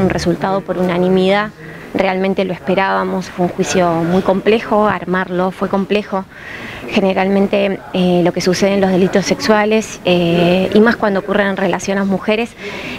un resultado por unanimidad realmente lo esperábamos, fue un juicio muy complejo, armarlo fue complejo. Generalmente eh, lo que sucede en los delitos sexuales, eh, y más cuando ocurren en relación a mujeres,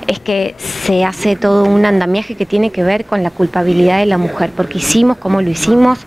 es que se hace todo un andamiaje que tiene que ver con la culpabilidad de la mujer, porque hicimos como lo hicimos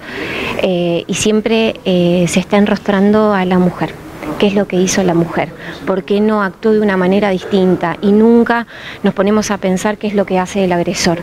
eh, y siempre se está enrostrando a la mujer qué es lo que hizo la mujer, por qué no actuó de una manera distinta y nunca nos ponemos a pensar qué es lo que hace el agresor.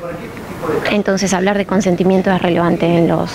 Entonces hablar de consentimiento es relevante en los,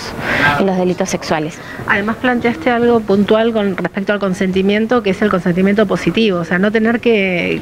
en los delitos sexuales. Además planteaste algo puntual con respecto al consentimiento, que es el consentimiento positivo, o sea, no tener que,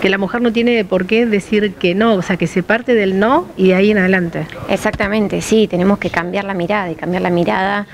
que la mujer no tiene por qué decir que no, o sea, que se parte del no y de ahí en adelante. Exactamente, sí, tenemos que cambiar la mirada y cambiar la mirada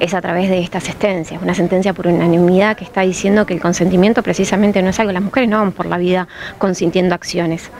es a través de esta sentencia, una sentencia por unanimidad que está diciendo que el consentimiento precisamente no es algo, las mujeres no van por la vida consintiendo acciones.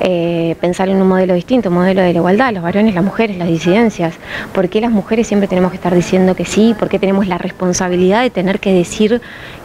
Eh, pensar en un modelo distinto, un modelo de la igualdad, los varones, las mujeres, las disidencias. ¿Por qué las mujeres siempre tenemos que estar diciendo que sí? ¿Por qué tenemos la responsabilidad de tener que decir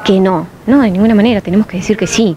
que no? No, de ninguna manera, tenemos que decir que sí.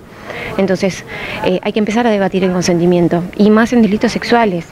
Entonces, eh, hay que empezar a debatir el consentimiento, y más en delitos sexuales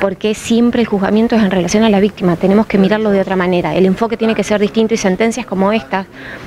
porque siempre el juzgamiento es en relación a la víctima, tenemos que mirarlo de otra manera, el enfoque tiene que ser distinto y sentencias como estas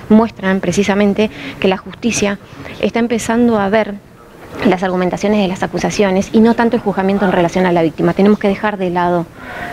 muestran precisamente que la justicia está empezando a ver las argumentaciones de las acusaciones y no tanto el juzgamiento en relación a la víctima. Tenemos que dejar de lado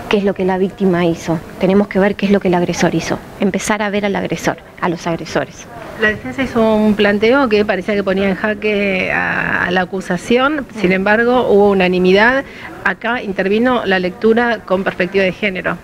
qué es lo que la víctima hizo, tenemos que ver qué es lo que el agresor hizo, empezar a ver al agresor, a los agresores. La defensa hizo un planteo que parecía que ponía en jaque a, la acusación, sin embargo hubo unanimidad. Acá intervino la lectura con perspectiva de género.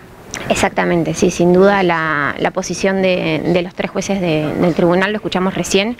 Exactamente, sí, sin duda la, posición de, los tres jueces del tribunal, lo escuchamos recién,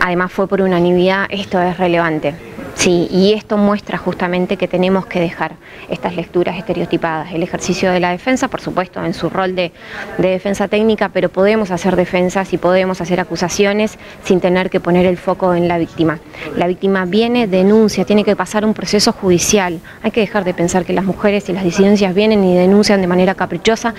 además fue por unanimidad, esto es relevante. Sí, y esto muestra justamente que tenemos que dejar estas lecturas estereotipadas. El ejercicio de la defensa, por supuesto, en su rol de, defensa técnica, pero podemos hacer defensas y podemos hacer acusaciones sin tener que poner el foco en la víctima. La víctima viene, denuncia, tiene que pasar un proceso judicial. Hay que dejar de pensar que las mujeres y las disidencias vienen y denuncian de manera caprichosa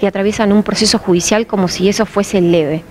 y atraviesan un proceso judicial como si eso fuese leve.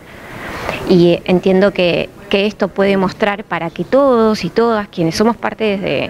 Y entiendo que que esto puede mostrar para que todos y todas quienes somos parte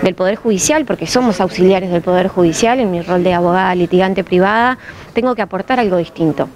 del Poder Judicial, porque somos auxiliares del Poder Judicial, en mi rol de abogada litigante privada, tengo que aportar algo distinto.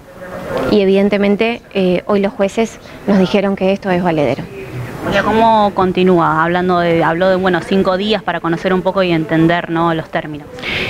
Y evidentemente eh, hoy los jueces nos dijeron que esto es valedero. ¿Cómo continúa? Hablando de, habló de bueno, cinco días para conocer un poco y entender ¿no? los términos.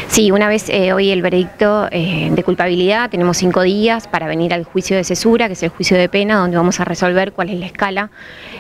Sí, una vez eh, hoy el veredicto eh, de culpabilidad, tenemos cinco días para venir al juicio de cesura, que es el juicio de pena, donde vamos a resolver cuál es la escala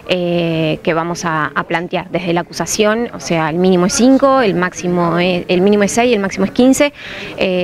eh, que vamos a, plantear. Desde la acusación, o sea, el mínimo es cinco, el máximo es, el mínimo es seis, el máximo es 15.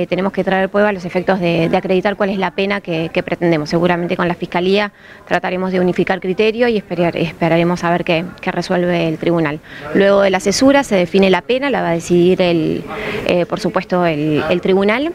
tenemos que traer prueba los efectos de, acreditar cuál es la pena que, pretendemos. Seguramente con la Fiscalía trataremos de unificar criterio y esperaremos a ver qué, resuelve el tribunal. Luego de la cesura se define la pena, la va a decidir, el, eh, por supuesto, el, tribunal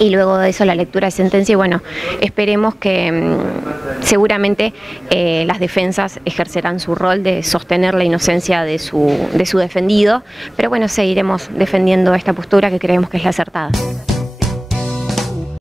y luego de eso la lectura de sentencia y bueno, esperemos que mm, seguramente eh, las defensas ejercerán su rol de sostener la inocencia de su, de su defendido, pero bueno, seguiremos defendiendo esta postura que creemos que es la acertada.